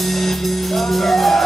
Yeah.